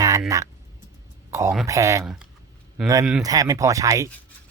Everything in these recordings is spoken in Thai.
งานหนัก ของแพง เงินแทบไม่พอใช้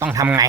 ต้องทำไง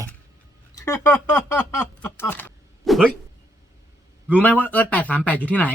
เฮ้ย รู้ไหมว่าเอิร์ธแปดสามแปดอยู่ที่ไหน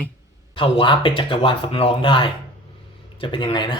ถ้าวาร์ปเป็นจักรวาลสำรองได้ จะเป็นยังไงนะ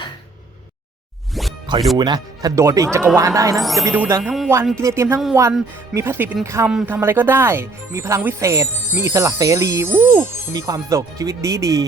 คอยดูนะ ถ้าโดดไปอีกจักรวาลได้นะ จะไปดูหนังทั้งวัน กินไอติมทั้งวัน มีพาสซีฟอินคัมทำอะไรก็ได้ มีพลังวิเศษ มีอิสระเสรี วู้มีความสุขชีวิตดีดี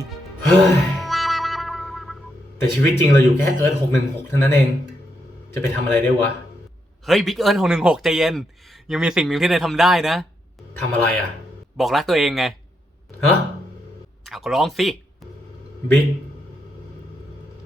เฮ้ย แต่ชีวิตจริงเราอยู่แค่เอิร์ธหกหนึ่งหกเท่านั้นเอง จะไปทำอะไรได้วะเฮ้ยบิ๊กเอิร์ธหกหนึ่งหกใจเย็น ยังมีสิ่งหนึ่งที่นายทำได้นะ ทำอะไรอะบอกรักตัวเองไงฮะเอาก็ร้องสิบิ๊ก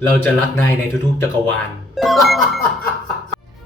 เราจะรักนายในทุกๆจักรวาล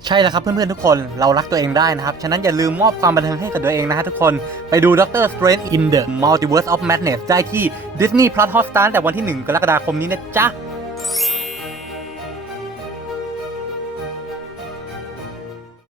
ใช่แล้วครับเพื่อนๆทุกคนเรารักตัวเองได้นะครับ ฉะนั้นอย่าลืมมอบความบันเทิงให้กับตัวเองนะฮะทุกคนไปดู Doctor Strange in the Multiverse of Madness ได้ที่ Disney Plus Hotstar แต่วันที่ 1 กรกฎาคมนี้นะจ๊ะ